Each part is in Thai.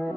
สวัสดี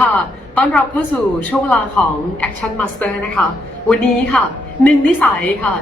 ค่ะ ต้อนรับเข้าสู่ช่วงเวลาของ Action Master นะคะ วันนี้ค่ะ หนึ่งนิสัยค่ะ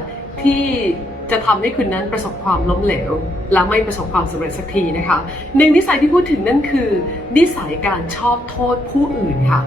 ที่จะทำให้คุณนั้นประสบความล้มเหลว และไม่ประสบความสำเร็จสักทีนะคะ หนึ่งนิสัยที่พูดถึงนั่นคือ นิสัยการชอบโทษผู้อื่นค่ะ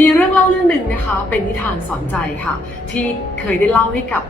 มีเรื่องเล่าเรื่องหนึ่งนะคะ เป็นนิทานสอนใจค่ะ ที่เคยได้เล่าให้กับ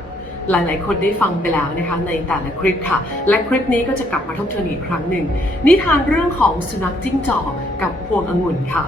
หลาย ๆ คนได้ฟังไปแล้วนะคะในแต่ละคลิปค่ะ และคลิปนี้ก็จะกลับมาทบทวนอีกครั้งหนึ่ง นิทานเรื่องของสุนัขจิ้งจอกกับพวงองุ่นค่ะ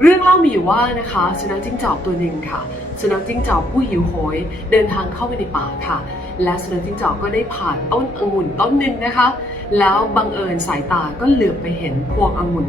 เรื่องเล่ามีอยู่ว่านะคะ สุนัขจิ้งจอกตัวหนึ่งค่ะ สุนัขจิ้งจอกผู้หิวโหย เดินทางเข้าไปในป่าค่ะ และสุนัขจิ้งจอกก็ได้ผ่านต้นองุ่นต้นหนึ่งนะคะ แล้วบังเอิญสายตาก็เหลือบไปเห็นพวงองุ่น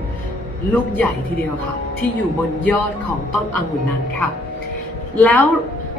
ลูกใหญ่ทีเดียวค่ะ ที่อยู่บนยอดของต้นองุ่นนั้นค่ะ แล้ว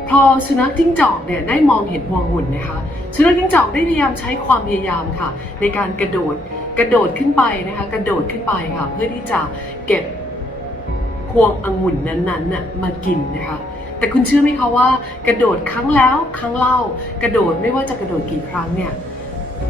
พอสุนัขจิ้งจอกเนี่ยได้มองเห็นพวงองุ่นนะคะสุนัขจิ้งจอกได้พยายามใช้ความพยายามค่ะ ในการกระโดดกระโดดขึ้นไปนะคะ กระโดดขึ้นไปค่ะ เพื่อที่จะเก็บพวงองุ่นนั้นๆน่ะมากินนะคะแต่คุณเชื่อไหมคะว่า กระโดดครั้งแล้วครั้งเล่า กระโดดไม่ว่าจะกระโดดกี่ครั้งเนี่ย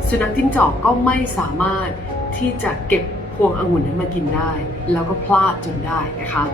สุนัขจิ้งจอกก็ไม่สามารถที่จะเก็บ พวงองุ่นนั้นมากินได้ แล้วก็พลาดจนได้นะคะ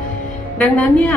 ดังนั้นเนี่ย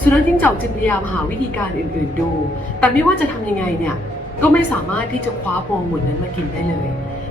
สุนัขจิ้งจอกจึงพยายามหาวิธีการอื่นๆดู แต่ไม่ว่าจะทำยังไงเนี่ยก็ไม่สามารถที่จะคว้าพวงองุ่นนั้นมากินได้เลย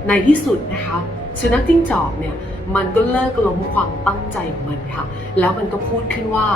ในที่สุดนะคะสุนัขจิ้งจอกเนี่ยมันก็เลิกล้มความตั้งใจของมันค่ะ แล้วมันก็พูดขึ้นว่า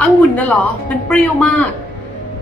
องุ่นน่ะเหรอ มันเปรี้ยวมาก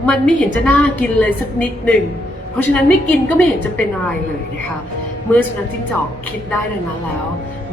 มันไม่เห็นจะน่ากินเลยสักนิดหนึ่ง เพราะฉะนั้นไม่กินก็ไม่เห็นจะเป็นอะไรเลยนะคะ เมื่อสุนัขจิ้งจอกคิดได้ดังนั้นแล้ว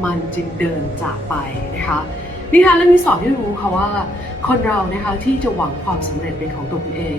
มันจึงเดินจากไปนะคะนิทานเรื่องนี้สอนให้รู้ค่ะว่า คนเรานะคะที่จะหวังความสำเร็จเป็นของตัวคุณเอง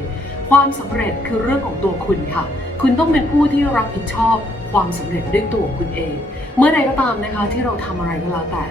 ความสำเร็จคือเรื่องของตัวคุณค่ะ คุณต้องเป็นผู้ที่รับผิดชอบความสำเร็จด้วยตัวคุณเอง เมื่อใดก็ตามนะคะที่เราทำอะไรก็แล้วแต่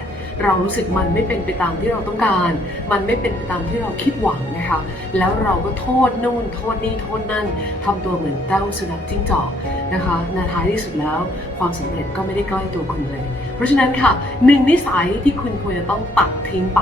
เรารู้สึกมันไม่เป็นไปตามที่เราต้องการ มันไม่เป็นไปตามที่เราคิดหวังนะคะ แล้วเราก็โทษนู่น โทษนี่โทษนั่นทำตัวเหมือนเต้าสุนัขจิ้งจอกนะคะในท้ายที่สุดแล้ว ความสำเร็จก็ไม่ได้ใกล้ตัวคุณเลย เพราะฉะนั้นค่ะหนึ่งนิสัยที่คุณควรจะต้องตัดทิ้งไป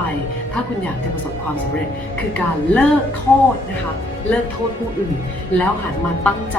ถ้าคุณอยากจะประสบความสำเร็จ คือการเลิกโทษนะคะ เลิกโทษผู้อื่น แล้วหันมาตั้งใจ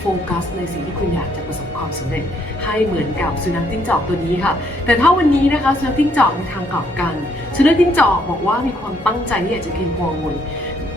โฟกัสในสิ่งที่คุณอยากจะประสบความสำเร็จ ให้เหมือนกับสุนัขจิ้งจอกตัวนี้ค่ะ แต่ถ้าวันนี้นะคะสุนัขจิ้งจอกในทางกลับกันสุนัขจิ้งจอกบอกว่ามีความตั้งใจที่อยากจะกินพวงองุ่น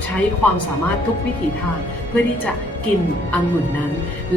ใช้ความสามารถทุกวิถีทาง เพื่อที่จะกินองุ่นนั้น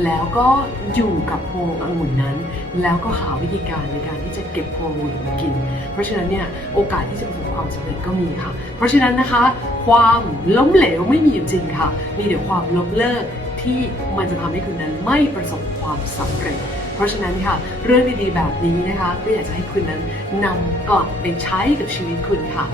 แล้วก็อยู่กับพวงองุ่นนั้น แล้วก็หาวิธีการในการที่จะเก็บพวงองุ่นมากิน เพราะฉะนั้นเนี่ยโอกาสที่จะประสบความสำเร็จก็มีค่ะ เพราะฉะนั้นนะคะ ความล้มเหลวไม่มีจริงค่ะ มีแต่ความล้มเลิกที่มันจะทำให้คุณนั้นไม่ประสบความสำเร็จ เพราะฉะนั้นค่ะ เรื่องดีๆแบบนี้นะคะก็อยากจะให้คุณนั้นนำกลับไปใช้กับชีวิตคุณค่ะ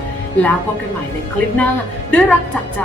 แล้วพบกันใหม่ในคลิปหน้า ด้วยรักจากใจ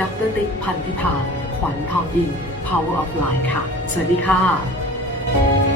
ดรติ๊กพันธิพาขวัญทองอิน Power of Life ค่ะ สวัสดีค่ะ